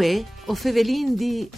Uè, o fevelin di...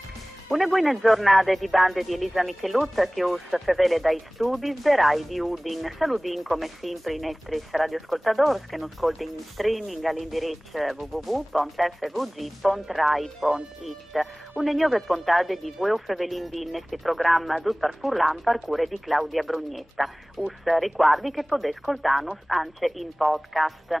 Una buona giornata di bande di Elisa Michelut che us fevele dai studi de Rai di Udin. Saludin come sempre i nostri radioascoltatori che non ascoltano in streaming all'indirizzo www.fvg.rai.it. Una nuova puntata di Vueo Fevelin di questo programma tutto Furlan per cure di Claudia Brugnetta. Us ricordi che potete ascoltarnos anche in podcast.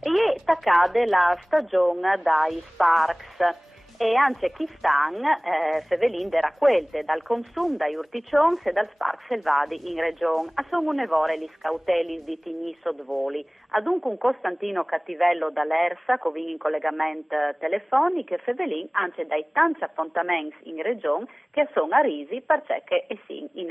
E accade la stagione dai Sparks e anche chi stan eh, Fevelin era quelte dal consum dai urticions e dal spark selvadi in regione. A sono un'evore gli scautelis di Tignisso Dvoli. Adunque un Costantino Cattivello dall'Ersa, covin in collegamento telefonico, e Fevelin anche dai tanti appuntamenti in regione che sono a risi per che e sì in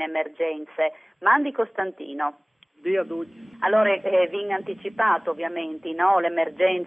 emergenze. Mandi Costantino. A. Allora, eh, vi anticipato ovviamente no? le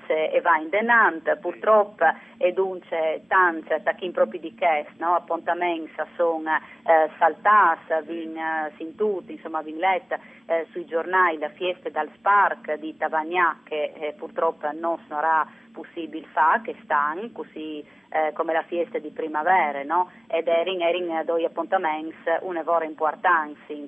e va in denant, purtroppo e dunque tante tachin proprio di chest, no? appuntamenti sono eh, saltati, vin, eh, sin tutti, insomma, vin letta eh, sui giornali da fieste dal Spark di Tavagnà che eh, purtroppo non sarà possibile fare, che stanno così eh, come la fiesta di primavera, no? Ed erin, erin due appuntamenti un'evora importante in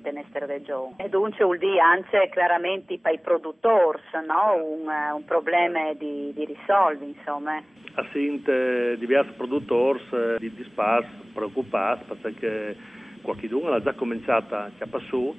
questa regione. E dunque vuol dire anche chiaramente per i produttori, no? Un, un problema di, di risolvere, insomma. A sint diversi produttori eh, di, di spas preoccupati perché qualcuno ha già cominciato a su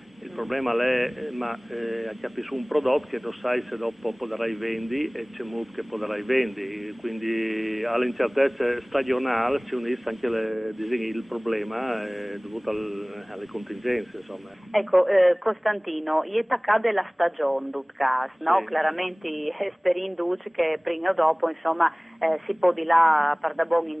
il problema è ma eh, chiappi su un prodotto che non sai se dopo potrai vendi e c'è molto che potrai vendi, quindi all'incertezza stagionale ci unisce anche le, il problema eh, dovuto al, alle contingenze. Insomma. Ecco, eh, Costantino, ieta cade la stagione, Dutcas, no? Sì. chiaramente sperinduci che prima o dopo insomma, eh, si può di là per da buon in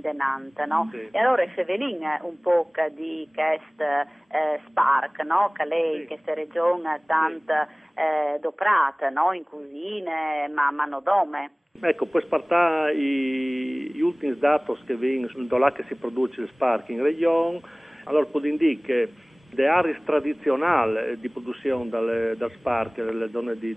denante, no? Sì. E allora Fevelin un po' di quest eh, spark, no? che lei, Sì. Questa regione tanto eh, doprata, no? in cucine, ma manodome. Ecco, poi spartare gli ultimi dati che vengono là che si produce il spark in regione, allora può dire che le aree tradizionali di produzione dal, dal spark, le zone di,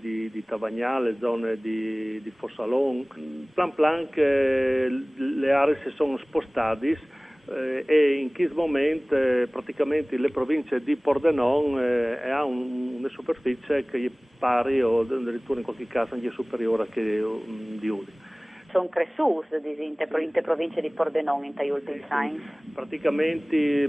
di, di Tavagnà, le zone di, di Fossalon, plan plan che le aree si sono spostate eh, e in questo momento eh, praticamente le province di Pordenone eh, hanno un- una superficie che è pari o addirittura in qualche caso anche superiore a che mm, di Udine. Sono cresciute in te province di Pordenone in tai ultimi anni. Praticamente,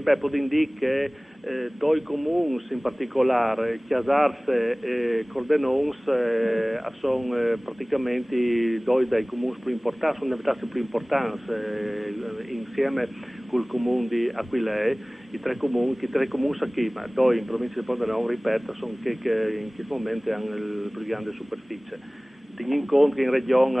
beh, può dire che eh, due comuni in particolare, Chiasarse e Cordenons, eh, sono eh, praticamente due dei comuni più importanti, sono le più importanti, eh, insieme col comune di Aquilei, i tre comuni, i tre comuni qui, ma due in provincia di Pordenone, ripeto, sono che, che in questo momento hanno il più grande superficie. Tengo in conto che in regione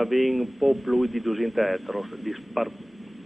abbiamo un po' più di 200 ettari, di spar-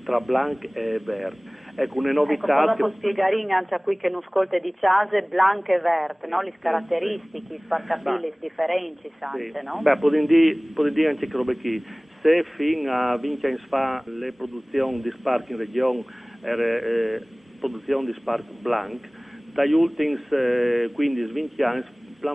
tra blanc e verde. Ecco, una Ecco, novità cosa che... può spiegare anche a qui che non ascolta di Ciase, blanche e verde, no? le caratteristiche, far capire le differenze, Sì. no? Beh, può dire, anche che qui. Se fin a 20 anni fa le produzioni di Spark in regione erano eh, produzioni di Spark blanc, dagli ultimi eh, 15-20 anni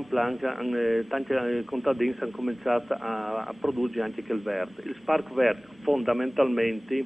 plan plan eh, tanti eh, contadini hanno cominciato a, a produrre anche il verde. Il Spark verde fondamentalmente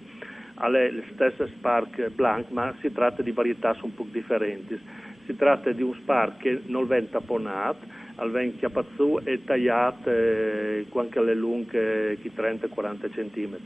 ha le stesse Spark blanc, ma si tratta di varietà un po' differenti. Si tratta di un Spark che non viene tapponato, al ven chiappazzu e tagliato eh, anche alle lunghe di 30-40 cm.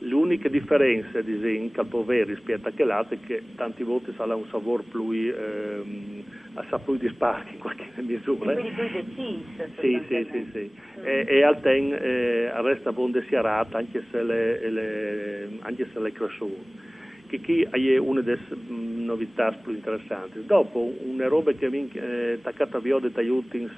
L'unica differenza di zinc al povero rispetto a che l'altro è che tanti volte sarà un sapore più, ehm, assai più di sparchi in qualche misura. Quindi più deciso. Sì, sì, sì, sì. E, e al ten eh, resta bonde siarata anche se le, le, anche se le cresciute. Che qui è una delle novità più interessanti. Dopo, una roba che viene eh, attaccata via dagli ultimi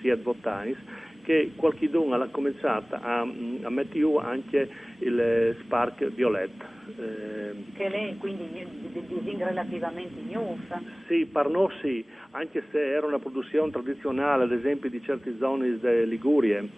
siete votani, che qualcuno ha cominciato a, a mettere anche il Spark Violet. Eh, Che lei quindi di, di, di relativamente news. sì, per noi sì, anche se era una produzione tradizionale, ad esempio di certe zone di Ligurie,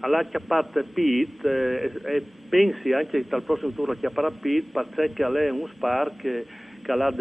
alla chiappata Pit eh, e, pensi anche che dal prossimo turno chiapparà Pit perché lei è un spar che, che che ha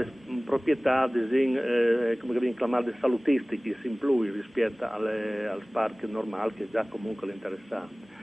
proprietà eh, come dire, chiamate salutistiche, in più rispetto alle, al spark normale che già comunque è interessante.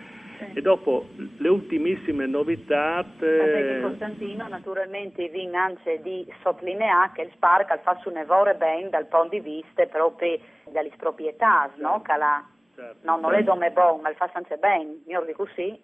E dopo le ultimissime novità. Eh... Costantino, naturalmente vi anche di sottolineare che il Spark fa su nevore ben dal punto di vista proprio delle proprietà, no? Certo. La... Certo, no, non certo. è dome bon, ma il fa sempre ben, io dico così.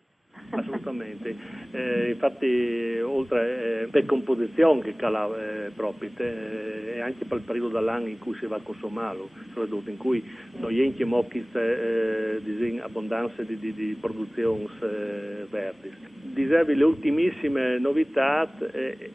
Assolutamente, eh, infatti oltre eh, per composizione che cala eh, proprio eh, e anche per il periodo dell'anno in cui si va a consumare, soprattutto in cui noi abbiamo mocchi eh, abbondanza di, di, di produzioni eh, verdi. Dicevi le ultimissime novità, eh,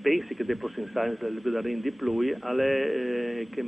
pensi che dei prossimi anni le vedremo di più, alle, che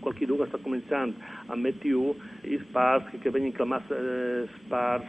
qualche dunque sta cominciando a mettere i spars che vengono chiamati spars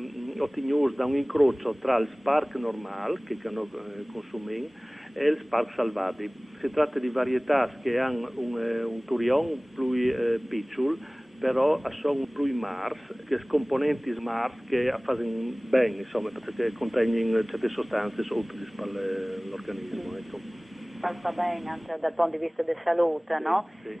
ottenuti da un incrocio tra il Spark normal, che hanno eh, consumato, e il Spark salvati. Si tratta di varietà che hanno un, eh, un turion più eh, piccolo, però sono più Mars, che sono componenti Mars che fanno bene, insomma, perché contengono certe sostanze utili per l'organismo. Ecco passa bene anche dal punto di vista della salute, no? Sì, sì.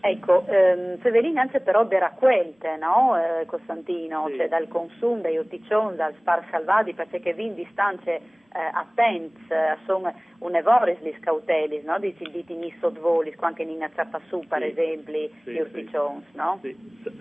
Ecco, ehm, Severin anche però quente, no, eh, Costantino, sì. cioè dal consumo dei otticioni, dal spar salvati, perché vi in distanze eh, attenti, eh, sono un'evoris gli scautelis, no? Di, di tinisso dvolis, anche in zappa su, per esempio, gli otticioni, no?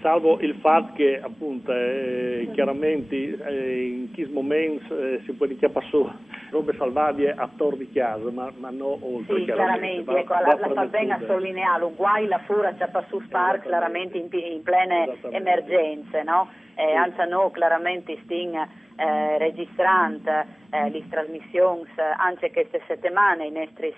Salvo il fatto che appunto eh, chiaramente eh, in questo momento eh, si può chiappare su robe salvadie attorno di casa, ma, ma non oltre. Sì, chiaramente, ecco, la, la fa bene a sottolineare, guai la fura ciappa su Spark chiaramente in, in plene emergenze, no? Eh, sì. Anzi no, chiaramente sting eh, registrante eh, le trasmissioni anche queste settimane i nostri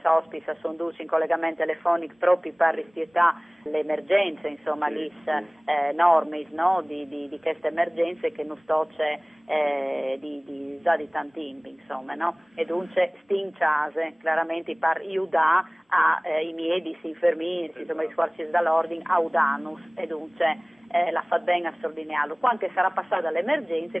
ospiti sono duci in collegamento telefonico proprio per rispietà le emergenze, insomma, le eh, norme no? di, di, di, queste emergenze che non sto c'è eh, di, di, già di tanti tempo, insomma, no? E dunque stinciase chiaramente per aiutare ai eh, miei infermieri, insomma, i sforzi dall'ordine, audanus, e dunque eh, la fa bene a sottolinearlo. Quando sarà passata l'emergenza,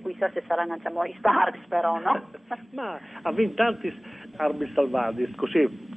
qui se saranno anche i sparks però, no? Ma ha tanti armi salvati, così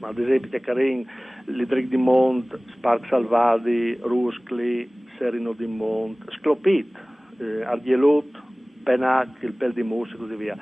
ad esempio Chiacarin, l'Idric di Mont, Spark Salvati, Ruscli, Serino di Mont, Sclopit, eh, Argielut, Penac, il Pel di Mus e così via.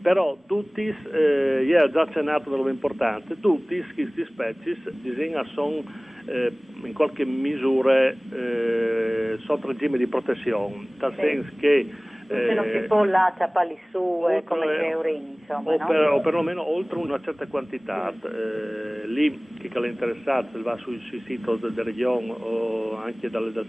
Però tutti, eh, io ho già accennato della importante, tutti questi specie disegna sono eh, in qualche misura eh, sotto regime di protezione, nel senso che eh, non si può là ciappali su eh, come Eurini, insomma. O, no? per, o perlomeno oltre una certa quantità. Eh, lì chi è interessato va sui, siti della regione o anche dal, dal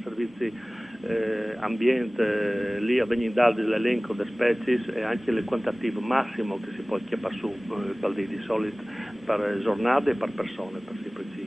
servizi eh, ambiente, lì avvengono l'elenco delle specie e anche il quantitativo massimo che si può chiappare su, eh, di solito per giornate e per persone, per essere precisi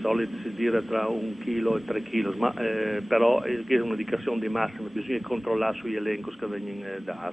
solito si dire tra un chilo e tre chili, ma eh, però è un'indicazione di massima, bisogna controllare sugli elenchi che vengono eh, da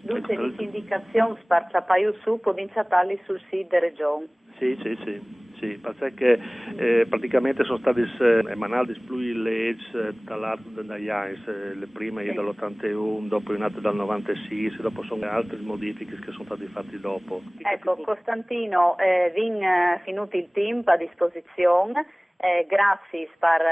Dunque, ecco, l'indicazione sparsa paio su, può vinciarli sul sito della regione. Sì, sì, sì. Sì, perché eh, praticamente sono stati eh, emanati più le leggi dall'alto dagli AIS, eh, le prime sì. dall'81, dopo nate dal 96, dopo sono altre modifiche che sono state fatte dopo. Ecco, Costantino, eh, vin eh, finito il tempo a disposizione. Eh, grazie per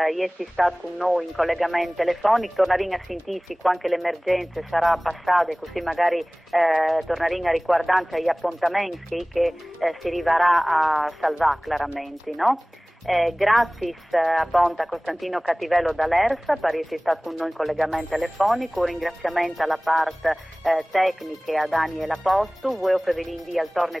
essere stato con noi in collegamento telefonico, torneremo a sentirsi quando l'emergenza sarà passata così magari eh, torneremo a riguardare gli appuntamenti che, eh, si arriverà a salvare chiaramente. No? Eh, grazie a Ponta Costantino Cattivello dall'ERSA per essere stato con noi in collegamento telefonico, un ringraziamento alla parte eh, tecnica a Daniela Postu, voi per venire al torne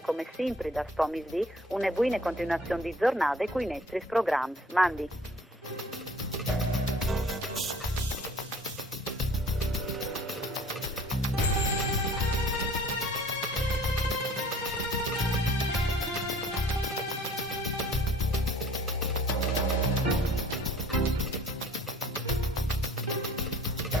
come sempre da Spomis D, una buona continuazione di giornata con i nostri programmi. Mandi.